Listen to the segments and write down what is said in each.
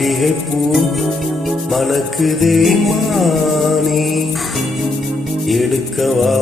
மல்லிகை பூ மணக்குதே மானே. எடுக்கவா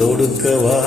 தொடுக்கவா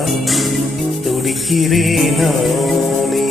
துடிக்கிறேன் நானே.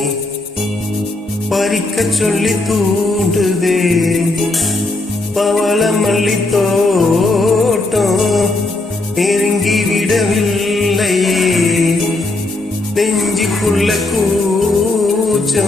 பறிக்க சொல்லி தூண்டுதே பவள மல்லி தோட்டம் நெருங்கி விடவில்லையே நெஞ்சுக்குள்ள கூச்சம்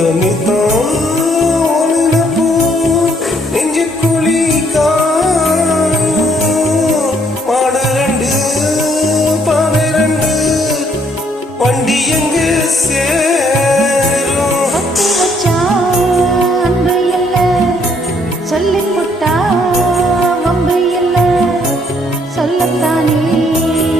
Tenitam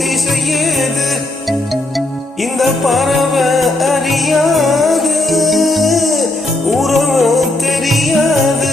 பறக்கும் திசையேது? இந்த பறவை அறியாது. உறவு தெரியாது.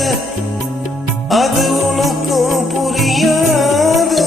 அது உனக்கும் புரியாது.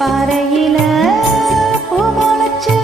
பாறையில பூ முளைச்சு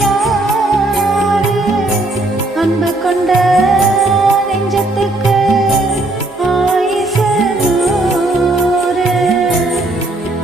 யாரு? அன்பு கொண்ட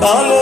Dale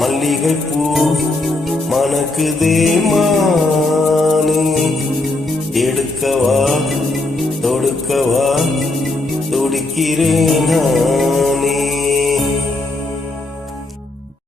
மல்லிகை பூ மணக்குதே மானே. எடுக்கவா தொடுக்கவா துடிக்கிறேன் நானே.